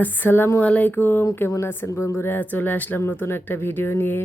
আসসালামু আলাইকুম। কেমন আছেন বন্ধুরা? চলে আসলাম নতুন একটা ভিডিও নিয়ে।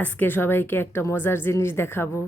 আজকে সবাইকে একটা মজার জিনিস দেখাবো।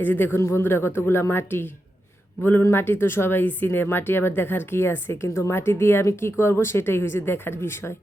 এই যে দেখুন বন্ধুরা, কতগুলা মাটি। বলবেন মাটি তো সবাই চিনে। মাটি আবার দেখার কি আছে? কিন্তু মাটি দিয়ে আমি কি করব সেটাই হয়েছে দেখার বিষয়।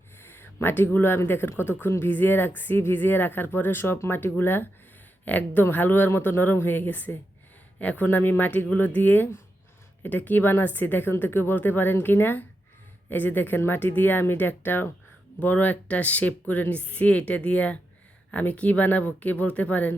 মাটিগুলো আমি দেখেন কতক্ষণ ভিজিয়ে রাখছি। ভিজিয়ে রাখার পরে সব মাটিগুলা একদম হালুয়ার মতো নরম হয়ে গেছে। এখন আমি মাটিগুলো দিয়ে এটা কি বানাচ্ছি দেখুন তো কেউ বলতে পারেন কি না এই যে দেখেন, মাটি দিয়ে আমি একটা বড় একটা শেপ করে নিচ্ছি, এটা দিয়ে আমি কি বানাবো কে বলতে পারেন?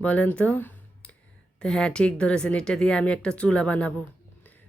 বলেন তো। তো হ্যাঁ ঠিক ধরেছেন, এটা দিয়ে আমি একটা চুলা বানাবো।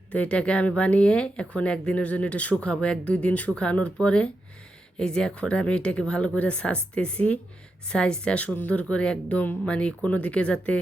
তো এটাকে আমি বানিয়ে এখন একদিনের জন্য এটা শুকাবো। এক, দুই দিন শুকানোর পরে এই যে এখন আমি এটাকে ভালো করে সাজতেছি। সাইজটা সুন্দর করে একদম মানে কোনো দিকে যাতে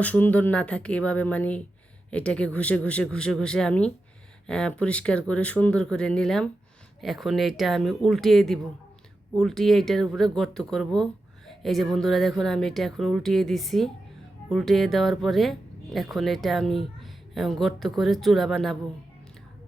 অসুন্দর না থাকে, এভাবে মানে এটাকে ঘষে ঘষে ঘষে ঘষে আমি পরিষ্কার করে সুন্দর করে নিলাম। এখন এটা আমি উল্টিয়ে দিব। উল্টিয়ে এটার উপরে গর্ত করব। এই যে বন্ধুরা, দেখুন, আমি এটা এখন উল্টিয়ে দিছি। উল্টিয়ে দেওয়ার পরে এখন এটা আমি গর্ত করে চুলা বানাবো।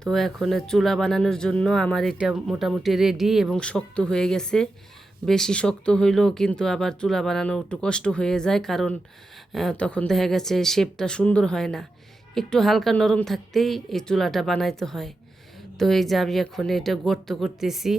তো এখন চুলা বানানোর জন্য আমার এটা মোটামুটি রেডি এবং শক্ত হয়ে গেছে। বেশি শক্ত হইলেও কিন্তু আবার চুলা বানানো একটু কষ্ট হয়ে যায় কারণ তখন দেখা গেছে শেপটা সুন্দর হয় না। একটু হালকা নরম থাকতেই এই চুলাটা বানাইতে হয়। তো এই যে আমি এখন এটা গর্ত করতেছি।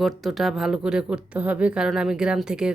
গর্তটা ভালো করে করতে হবে কারণ আমি গ্রাম থেকে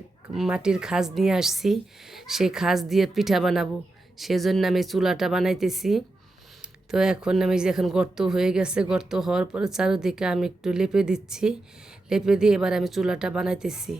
মাটির খাজ নিয়ে আসছি। সেই খাজ দিয়ে পিঠা বানাবো। সেজন্য আমি চুলাটা বানাইতেছি। তো এখন আমি যে এখন গর্ত হয়ে গেছে, গর্ত হওয়ার পরে চারিদিকে আমি একটু লেপে দিচ্ছি। লেপে দিয়ে এবার আমি চুলাটা বানাইতেছি।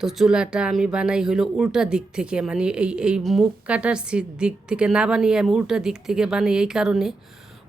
তো চুলাটা আমি বানাই হইল উল্টা দিক থেকে মানে এই এই মুখ কাটার দিক থেকে না বানিয়ে আমি উল্টা দিক থেকে বানাই এই কারণে।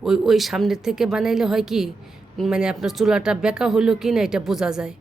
ওই ওই সামনের থেকে বানাইলে হয় কি মানে আপনার চুলাটা বেঁকা হলো কি না এটা বোঝা যায়।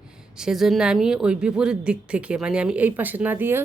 সেজন্য আমি ওই বিপরীত দিক থেকে মানে আমি এই পাশে না দিয়ে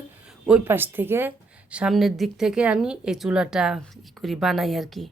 ওই পাশ থেকে সামনের দিক থেকে আমি এই চুলাটা ই করি বানাই আর কি।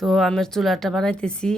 তো আমার চুলাটা বানাইতেছি।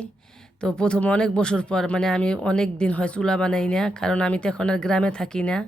তো প্রথম অনেক বছর পর মানে আমি অনেক দিন হয় চুলা বানাই না, কারণ আমি তো এখন আর গ্রামে থাকি না।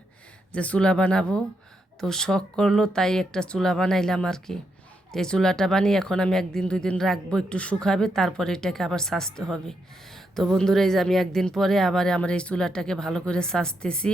যে চুলা বানাবো। তো শখ করল, তাই একটা চুলা বানাইলাম আর কি এই চুলাটা বানিয়ে এখন আমি একদিন দুই দিন রাখব, একটু শুকাবে, তারপরে এটাকে আবার সাজতে হবে। তো বন্ধুরা, এই যে আমি একদিন পরে আবার আমার এই চুলাটাকে ভালো করে সাজতেছি।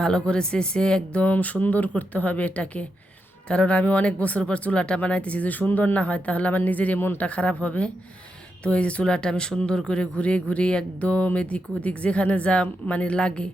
ভালো করে চেষে একদম সুন্দর করতে হবে এটাকে। কারণ আমি অনেক বছর পর চুলাটা বানাইতেছি, যদি সুন্দর না হয়, তাহলে আমার নিজেরই মনটা খারাপ হবে। তো এই যে চুলাটা আমি সুন্দর করে ঘুরে ঘুরে একদম এদিক ওদিক যেখানে যা মানে লাগে,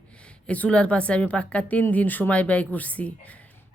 এই চুলার পাশে আমি পাক্কা তিন দিন সময় ব্যয় করছি।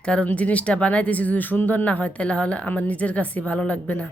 কারণ জিনিসটা বানাইতেছি যদি সুন্দর না হয় তাহলে হলে আমার নিজের কাছে ভালো লাগবে না।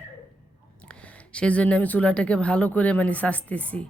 সেই জন্য আমি চুলাটাকে ভালো করে মানে সাজতেছি।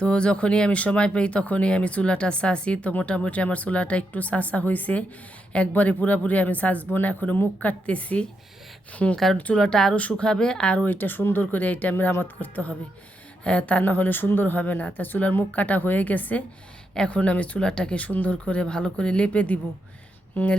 তো যখনই আমি সময় পাই তখনই আমি চুলাটা সাজি। তো মোটামুটি আমার চুলাটা একটু সাসা হয়েছে একবারে পুরাপুরি আমি সাজবো না এখনও মুখ কাটতেছি। কারণ চুলাটা আরও শুকাবে আরও এটা সুন্দর করে এটা মেরামত করতে হবে। তা না হলে সুন্দর হবে না। তা চুলার মুখ কাটা হয়ে গেছে। এখন আমি চুলাটাকে সুন্দর করে ভালো করে লেপে দিব।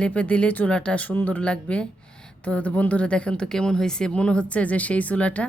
লেপে দিলে চুলাটা সুন্দর লাগবে। তো বন্ধুরা, দেখেন তো কেমন হয়েছে। মনে হচ্ছে যে সেই চুলাটা।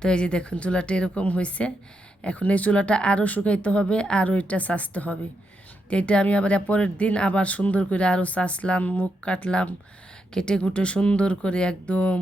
তো এই যে দেখুন, চুলাটা এরকম হয়েছে। এখন এই চুলাটা আরও শুকাইতে হবে আরও এটা সাজতে হবে। তো এটা আমি আবার পরের দিন আবার সুন্দর করে আরও চাষলাম মুখ কাটলাম। কেটে কুটে সুন্দর করে একদম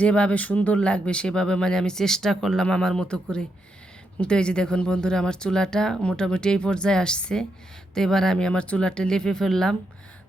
যেভাবে সুন্দর লাগবে সেভাবে মানে আমি চেষ্টা করলাম আমার মতো করে। তো এই যে দেখুন বন্ধুরা, আমার চুলাটা মোটামুটি এই পর্যায়ে আসছে। তো এবার আমি আমার চুলাটা লেপে ফেললাম।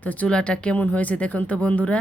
তো চুলাটা কেমন হয়েছে দেখুন তো বন্ধুরা,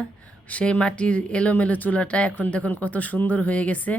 সেই মাটির এলোমেলো চুলাটা এখন দেখুন কত সুন্দর হয়ে গেছে।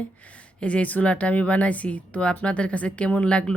এই যে এই চুলাটা আমি বানাইছি, তো আপনাদের কাছে কেমন লাগল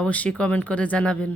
অবশ্যই কমেন্ট করে জানাবেন।